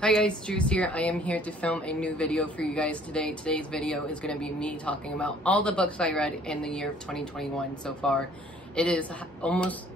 Hi guys, Juice here. I am here to film a new video for you guys today. Today's video is going to be me talking about all the books I read in the year of 2021 so far. It is almost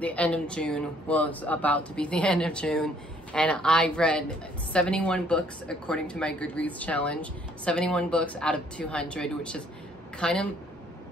the end of June, well it's about to be the end of June, and I read 71 books according to my Goodreads challenge. 71 books out of 200, which is kind of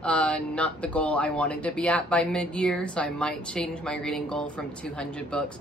uh, not the goal I wanted to be at by mid-year, so I might change my reading goal from 200 books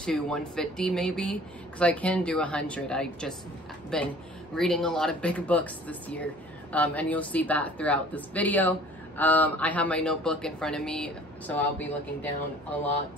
to 150 maybe? Because I can do 100 I've just been reading a lot of big books this year um, and you'll see that throughout this video. Um, I have my notebook in front of me so I'll be looking down a lot.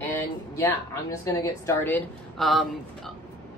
And yeah I'm just gonna get started. Um,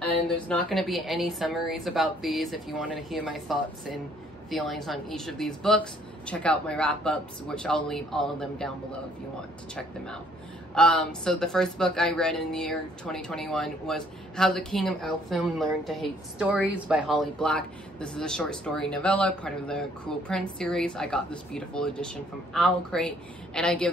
and there's not to be any summaries about these. If you wanted to hear my thoughts and feelings on each of these books check out my wrap-ups which I'll leave all of them down below if you want to check them out um, so the first book I read in the year 2021 was How the King of Elfland Learned to Hate Stories by Holly Black. This is a short story novella, part of the Cruel Prince series. I got this beautiful edition from Owl Crate, and I give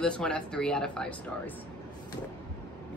this one a 3 out of 5 stars.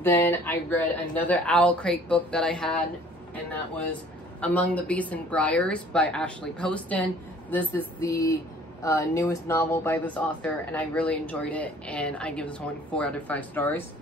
Then I read another Owl Crate book that I had, and that was Among the Beasts and Briars by Ashley Poston. This is the uh, newest novel by this author and I really enjoyed it and I give this one 4 out of 5 stars.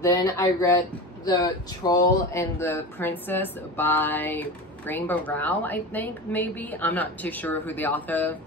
Then I read The Troll and the Princess by Rainbow Rowell, I think, maybe. I'm not too sure who the author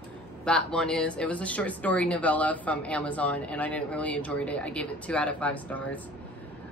that one is. It was a short story novella from Amazon and I didn't really enjoy it. I gave it 2 out of 5 stars.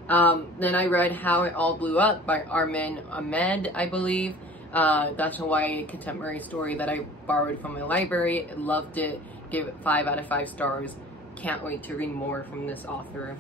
Um, then I read How It All Blew Up by Armin Ahmed, I believe. Uh, YA contemporary story that I borrowed from my library. Loved it. Gave it 5 out of 5 stars. Can't wait to read more from this author.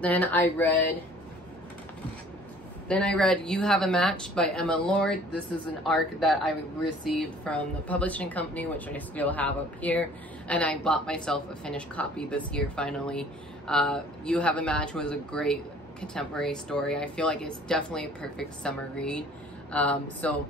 Then I read then I read You Have a Match by Emma Lord. This is an arc that I received from the publishing company, which I still have up here. And I bought myself a finished copy this year finally. Uh, you Have a Match was a great contemporary story. I feel like it's definitely a perfect summer read. Um, so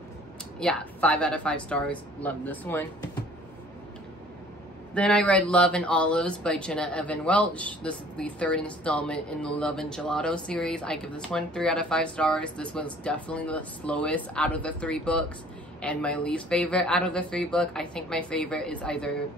yeah, five out of five stars. Love this one. Then I read Love and Olives by Jenna Evan Welch. This is the third installment in the Love and Gelato series. I give this one three out of five stars. This was definitely the slowest out of the three books and my least favorite out of the three book. I think my favorite is either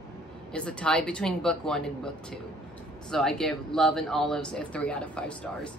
is a tie between book one and book two. So I give Love and Olives a three out of five stars.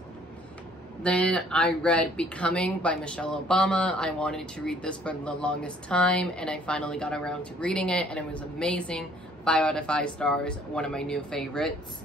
Then I read Becoming by Michelle Obama. I wanted to read this for the longest time and I finally got around to reading it and it was amazing. Five out of five stars, one of my new favorites.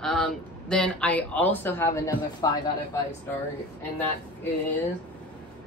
Um, then I also have another five out of five star and that is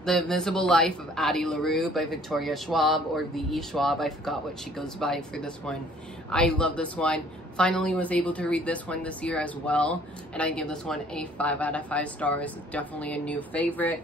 The Invisible Life of Addie LaRue by Victoria Schwab or the E. Schwab. I forgot what she goes by for this one. I love this one. Finally was able to read this one this year as well, and I give this one a 5 out of 5 stars. Definitely a new favorite.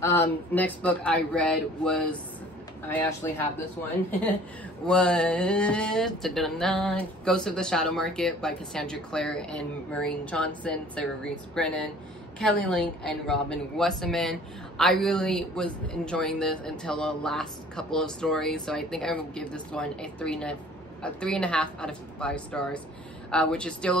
Um, next book I read was, I actually have this one, was da -da -da Ghost of the Shadow Market by Cassandra Clare and Maureen Johnson, Sarah Rees Brennan, Kelly Link, and Robin Wasserman. I really was enjoying this until the last couple of stories, so I think I will give this one a three and a, a three and a half out of five stars, uh, which is still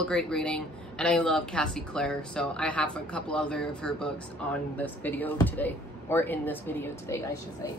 a great reading. And I love Cassie Clare, so I have a couple other of her books on this video today, or in this video today, I should say.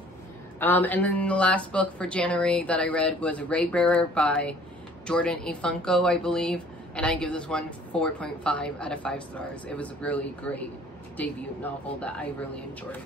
Um, and then the last book for January that I read was Raybearer by Jordan E. Funko, I believe. And I give this one 4.5 out of 5 stars. It was a really great debut novel that I really enjoyed.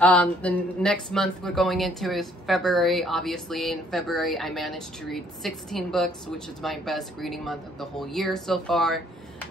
Um, the next month we're going into is February. Obviously, in February, I managed to read 16 books, which is my best reading month of the whole year so far.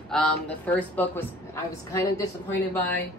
Um, the first book was I was kind of disappointed by.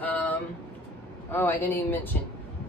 Um, oh, I didn't even mention.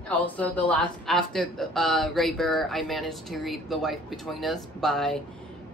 Also, the last after uh, Raybearer, I managed to read The Wife Between Us by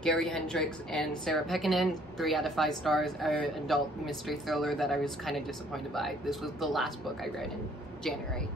Greer Hendricks and Sarah Pekkanen, three out of five stars, an adult mystery thriller that I was kind of disappointed by. This was the last book I read in January.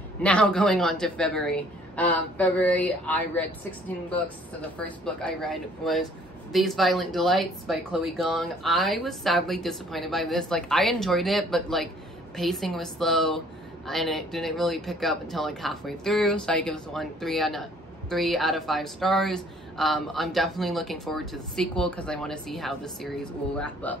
Now going on to February. Um, February, I read 16 books. So the first book I read was These Violent Delights by Chloe Gong. I was sadly disappointed by this. Like, I enjoyed it, but like, pacing was slow and it didn't really pick up until like halfway through. So I give this one three out of, three out of five stars. Um, I'm definitely looking forward to the sequel because I want to see how the series will wrap up.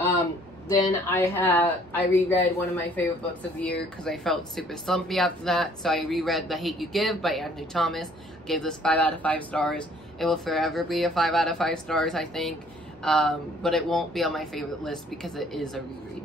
Um, then I have I reread one of my favorite books of the year because I felt super slumpy after that. So I reread The Hate You Give by Angie Thomas. Gave this five out of five stars. It will forever be a five out of five stars, I think. Um, but it won't be on my favorite list because it is a reread.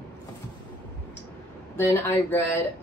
Then I read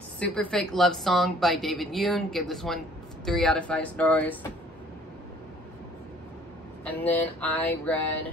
Super Fake Love Song by David Yoon. Give this one three out of five stars. And then I read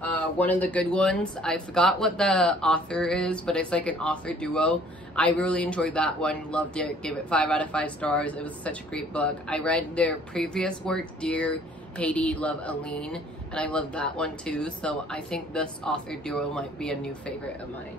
uh, one of the good ones. I forgot what the author is, but it's like an author duo. I really enjoyed that one, loved it, gave it 5 out of 5 stars. It was such a great book. I read their previous work, Dear Haiti, Love Alaine, and I love that one too, so I think this author duo might be a new favorite of mine.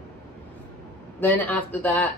Then after that,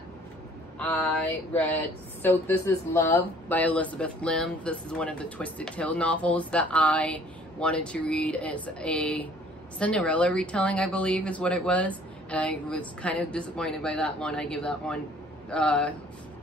I read So This Is Love by Elizabeth Lim. This is one of the Twisted Tale novels that I wanted to read. It's a Cinderella retelling, I believe is what it was. And I was kind of disappointed by that one. I give that one uh,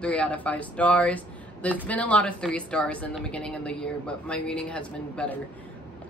three out of five stars. There's been a lot of three stars in the beginning of the year, but my reading has been better.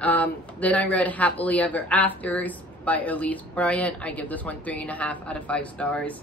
Um, then I read Happily Ever Afters by Elise Bryant. I give this one three and a half out of five stars.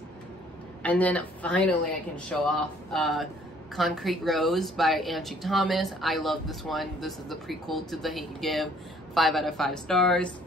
And then finally I can show off uh, Concrete Rose by Angie Thomas. I love this one. This is the prequel to The Hate You Give. Five out of five stars.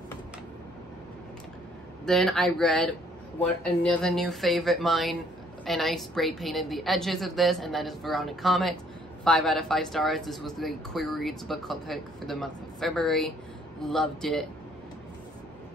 Then I read what another new favorite mine and I spray painted the edges of this and that is Verona Comics. Five out of five stars. This was the Queer Reads book club pick for the month of February. Loved it.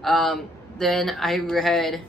Um, then I read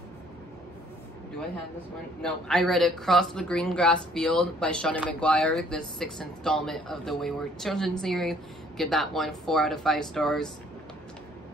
do I have this one? No, I read Across the Green Grass Field by Seanan McGuire, the sixth installment of the Wayward Children series. Give that one four out of five stars.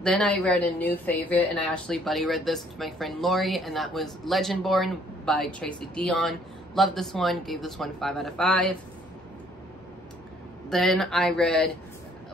Then I read a new favorite, and I actually buddy read this to my friend Lori, and that was Legendborn by Tracy Deonn. Loved this one, gave this one five out of five. Then I read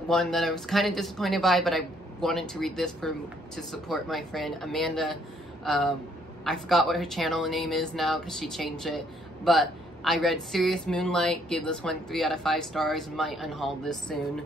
one that I was kind of disappointed by, but I wanted to read this for to support my friend Amanda. Um, I forgot what her channel name is now because she changed it. But I read Serious Moonlight, gave this one 3 out of 5 stars, might unhaul this soon.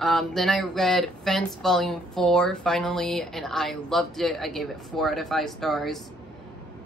Um, then I read Fence Volume 4 finally, and I loved it. I gave it 4 out of 5 stars.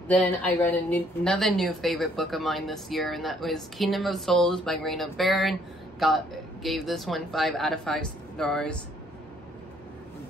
Then I read new, another new favorite book of mine this year, and that was Kingdom of Souls by Rena Barron. Got Gave this one 5 out of 5 stars.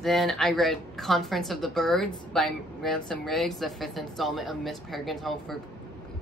Then I read Conference of the Birds by Ransom Riggs, the fifth installment of Miss Peregrine's Home for,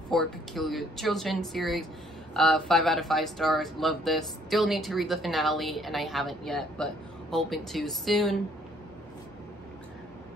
for Peculiar Children series. Uh, five out of five stars. Love this. Still need to read the finale, and I haven't yet, but hoping to soon.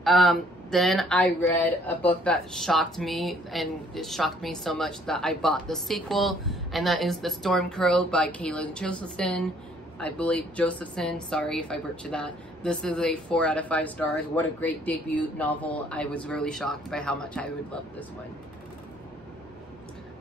Um, then I read a book that shocked me, and it shocked me so much that I bought the sequel, and that is The Storm Crow by Kalyn Josephson. I believe Josephson, sorry if I butchered that. This is a 4 out of 5 stars. What a great debut novel. I was really shocked by how much I would love this one.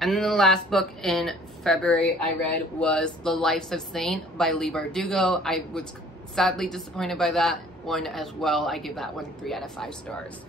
And then the last book in February I read was The Lives of Saint by Leigh Bardugo. I was sadly disappointed by that one as well. I give that one 3 out of 5 stars.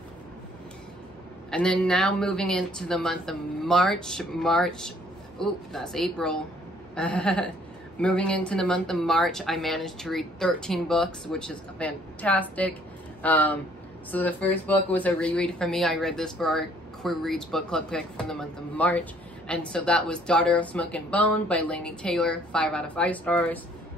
And then now moving into the month of March. March, oh, that's April. Moving into the month of March, I managed to read 13 books, which is fantastic. Um, so the first book was a reread for me. I read this for our Queer Reads book club pick for the month of March. And so that was Daughter of Smoke and Bone by Laini Taylor, 5 out of 5 stars.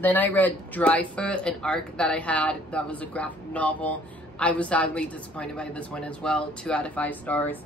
Then I read Dryfoot, an arc that I had that was a graphic novel. I was sadly disappointed by this one as well, 2 out of 5 stars.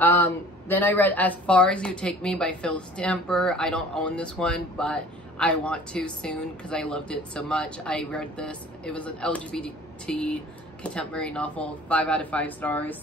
Um, then I read As Far As You Take Me by Phil Stamper. I don't own this one, but I want to soon because I loved it so much. I read this. It was an LGBT contemporary novel, 5 out of 5 stars.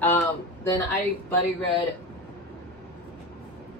Um, then I buddy read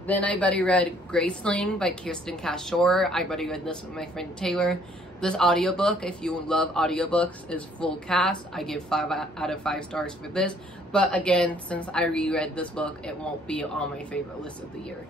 then I buddy read Graceling by Kristin Cashore. I buddy read this with my friend Taylor. This audiobook, if you love audiobooks, is full cast. I give 5 out of 5 stars for this. But again, since I reread this book, it won't be on my favorite list of the year.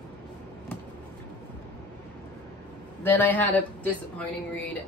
Then I had a disappointing read.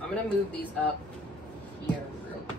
I'm going to move these up here real quick.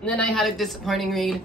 And then I had a disappointing read.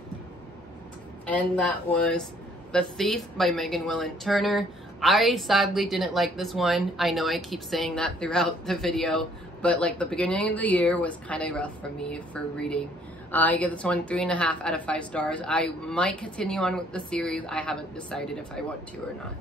And that was The Thief by Megan Whalen Turner. I sadly didn't like this one. I know I keep saying that throughout the video, but like the beginning of the year was kind of rough for me for reading. Uh, I give this one three and a half out of five stars. I might continue on with the series. I haven't decided if I want to or not.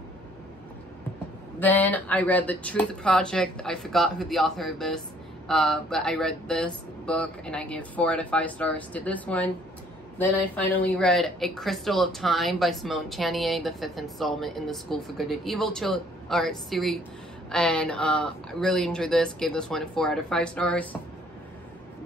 Then I read The Truth Project. I forgot who the author of this, uh, but I read this book and I gave four out of five stars to this one. Then I finally read A Crystal of Time by Soman Chainani, the fifth installment in the School for Good and Evil art series. And uh, I really enjoyed this, gave this one a four out of five stars.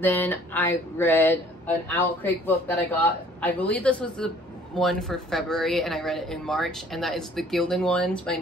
Then I read an Owl Crate book that I got. I believe this was the one for February and I read it in March. And that is The Gilded Ones by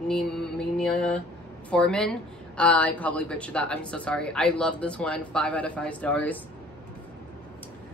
Nemenia Foreman. Uh, I probably butchered that. I'm so sorry. I love this one. Five out of five stars.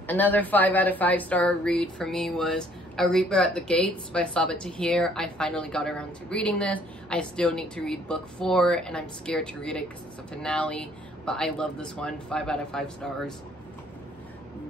Another five out of five star read for me was A Reaper at the Gates by Sabaa Tahir. I finally got around to reading this. I still need to read book four and I'm scared to read it because it's a finale. But I love this one. Five out of five stars.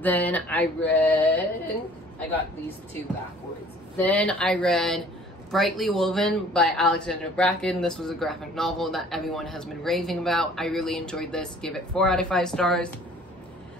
Then I read... I got these two backwards. Then I read Brightly Woven by Alexandra Bracken. This was a graphic novel that everyone has been raving about. I really enjoyed this. Give it 4 out of 5 stars.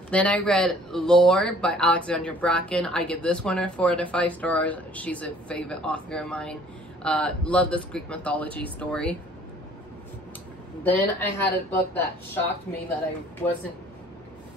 Then I read Lore by Alexandra Bracken. I give this one a 4 out of 5 stars. She's a favorite author of mine. Uh, love this Greek mythology story. Then I had a book that shocked me that I wasn't,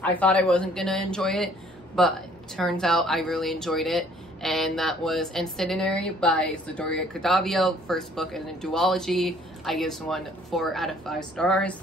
I thought I wasn't to enjoy it, but turns out I really enjoyed it and that was Incendiary by Zadoria Cadavio, first book in a duology. I give this one four out of five stars.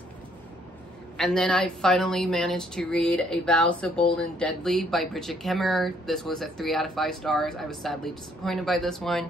And then I finally managed to read A Vow So Bold and Deadly by Brigid Kemmerer. This was a three out of five stars. I was sadly disappointed by this one.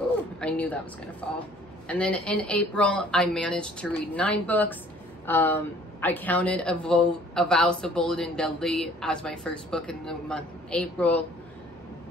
Ooh, I knew that was gonna fall. And then in April, I managed to read nine books. Um, I counted a, Vo a Vow So Bold and Deadly as my first book in the month of April.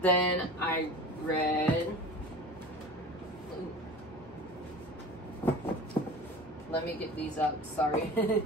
Then I read. Let me get these up, sorry.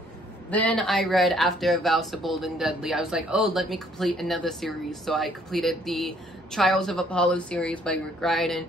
then I read After a Vow So Bold and Deadly. I was like, oh, let me complete another series. So I completed the Trials of Apollo series by Rick Riordan.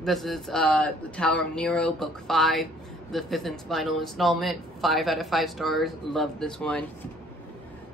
This is uh, The Tower of Nero, book five, the fifth and final installment. Five out of five stars. Love this one.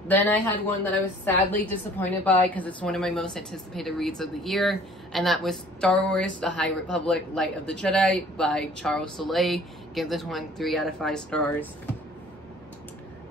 Then I had one that I was sadly disappointed by because it's one of my most anticipated reads of the year, and that was Star Wars The High Republic Light of the Jedi by Charles Soule. Give this one three out of five stars.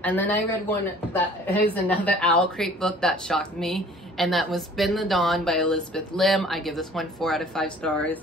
And then I read one that is another Owl Crate book that shocked me, and that was Spin the Dawn by Elizabeth Lim. I give this one four out of five stars.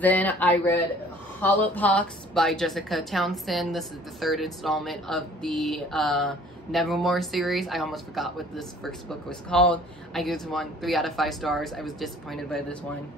Then I read Hollowpox by Jessica Townsend. This is the third installment of the uh, Nevermoor series. I almost forgot what this first book was called. I gave this one three out of five stars. I was disappointed by this one.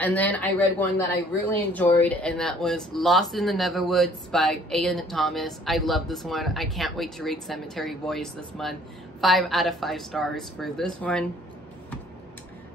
And then I read one that I really enjoyed, and that was Lost in the Neverwoods by Aiden Thomas. I love this one. I can't wait to read Cemetery Boys this month. Five out of five stars for this one.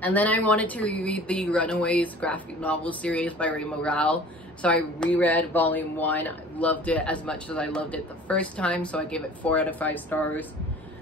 And then I wanted to reread the Runaways graphic novel series by Rainbow Rowell. So I reread volume one, I loved it as much as I loved it the first time, so I gave it four out of five stars.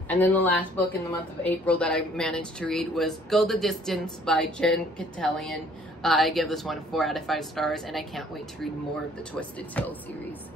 And then the last book in the month of April that I managed to read was Go the Distance by Jen Catalian. Uh, I give this one four out of five stars, and I can't wait to read more of the Twisted Tales series.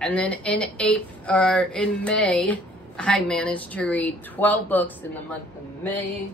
And then in April, or in May, I managed to read 12 books in the month of May.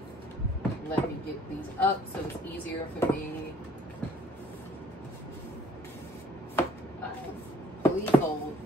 Let me get these up so it's easier for me. Please hold.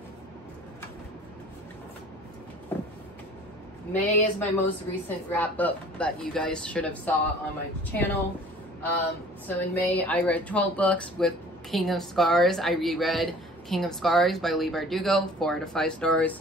May is my most recent wrap up that you guys should have saw on my channel. Um, so in May, I read 12 books with King of Scars. I reread King of Scars by Leigh Bardugo, 4 to 5 stars.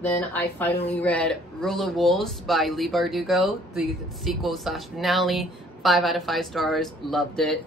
Then I finally read Rule of Wolves by Leigh Bardugo, the sequel slash finale, 5 out of 5 stars, loved it.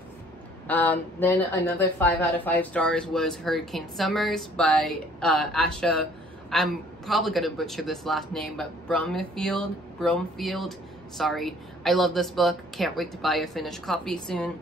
Um, then another 5 out of 5 stars was Hurricane Summers by uh, Asha. I'm probably to butcher this last name, but Bromfield. Bromfield. Sorry. I love this book. Can't wait to buy a finished copy soon.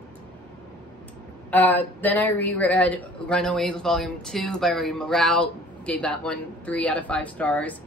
Uh, then I reread Runaways Volume 2 by Rainbow Rowell. Gave that one 3 out of 5 stars.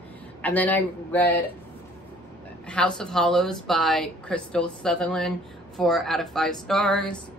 And then I read House of Hollows by Krystal Sutherland. 4 out of 5 stars.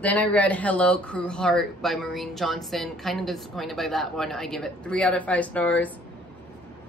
then I read Hello Cruel Heart by Maureen Johnson. Kind of disappointed by that one. I give it three out of five stars.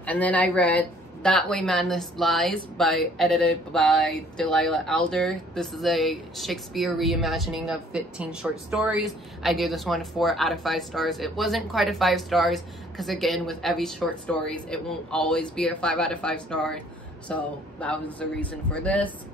And then I read That Way Madness Lies by edited by Dahlia Adler. This is a Shakespeare reimagining of 15 short stories. I gave this one four out of five stars. It wasn't quite a five stars because again with every short stories it won't always be a five out of five stars. So that was the reason for this.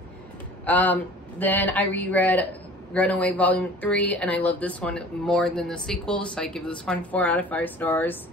Um, then I reread Runaway Volume 3, and I love this one more than the sequel, so I give this one 4 out of 5 stars.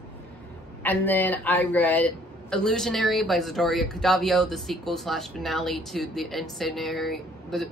And then I read Illusionary by Zadora Cadavio, the sequel slash finale to the Incendiary,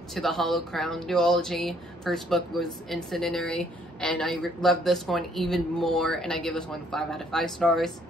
to the Hollow Crown duology. First book was Incendiary, and I love this one even more, and I give this one 5 out of 5 stars.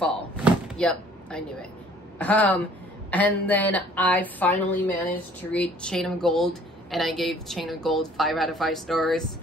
Fall. Yep, I knew it. Um, and then I finally managed to read Chain of Gold and I gave Chain of Gold 5 out of 5 stars.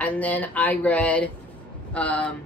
And then I read um,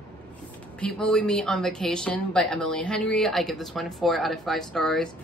People We Meet on Vacation by Emily Henry. I give this one 4 out of 5 stars.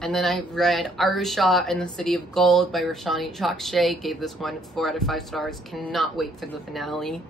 And then I read Aru Shah and the City of Gold by Roshani Chokshi. Gave this one 4 out of 5 stars. Cannot wait for the finale.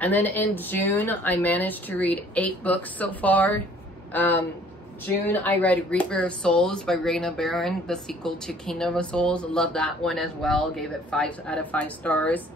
And then in June, I managed to read 8 books so far. Um, June, I read Reaper of Souls by Rena Barron, the sequel to Kingdom of Souls. Love that one as well. Gave it 5 out of 5 stars.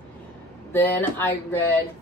Then I read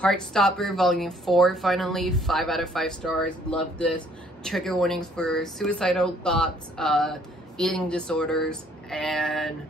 Heartstopper Volume 4, finally. 5 out of 5 stars. Love this. Trigger warnings for suicidal thoughts, uh, eating disorders, and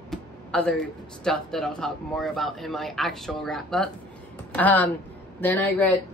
other stuff that I'll talk more about in my actual wrap-up. Um, then I read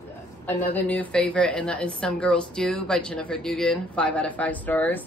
another new favorite, and that is Some Girls Do by Jennifer Dugan, 5 out of 5 stars.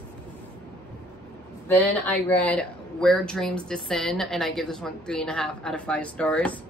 Then I read Where Dreams Descend, and I give this one 3.5 out of 5 stars.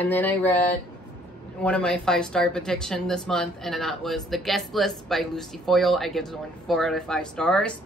And then I read one of my 5-star prediction this month, and that was The Guest List by Lucy Foley. I give this one 4 out of 5 stars.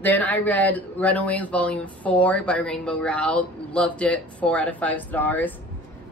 Then I read Runaways Volume 4 by Rainbow Rowell. Loved it, 4 out of 5 stars.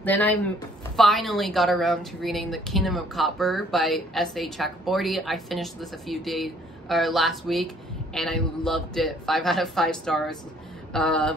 Then I finally got around to reading The Kingdom of Copper by S.A. Chakraborty. I finished this a few days, uh, last week, and I loved it. Five out of five stars. Uh,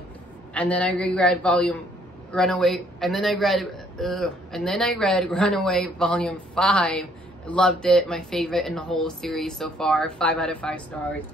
and then I reread Volume Runaway, and then I read, uh, and then I read Runaway Volume Five. Loved it. My favorite in the whole series so far. Five out of five stars.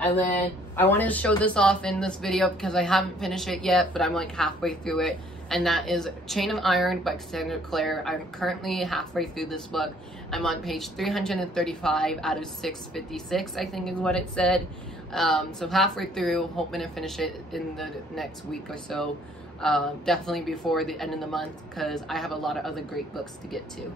And then I wanted to show this off in this video because I haven't finished it yet, but I'm like halfway through it and that is Chain of Iron by Cassandra Clare. I'm currently halfway through this book. I'm on page 335 out of 656, I think is what it said. Um, so halfway through, hoping to finish it in the next week or so. Uh, definitely before the end of the month because I have a lot of other great books to get to.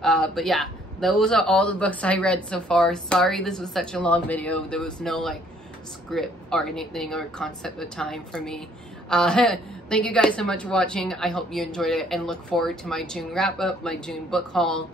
Uh, but yeah, those are all the books I read so far. Sorry this was such a long video. There was no like script or anything or concept of time for me. Uh, thank you guys so much for watching. I hope you enjoyed it and look forward to my June wrap up, my June book haul,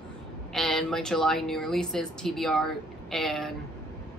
and my July new releases, TBR, and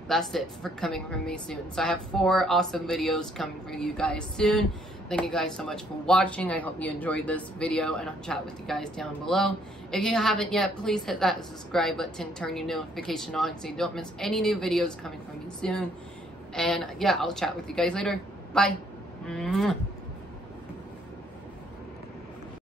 that's it for coming from me soon. So I have four awesome videos coming for you guys soon. Thank you guys so much for watching. I hope you enjoyed this video and I'll chat with you guys down below. If you haven't yet, please hit that subscribe button, turn your notification on so you don't miss any new videos coming from me soon. And yeah, I'll chat with you guys later. Bye.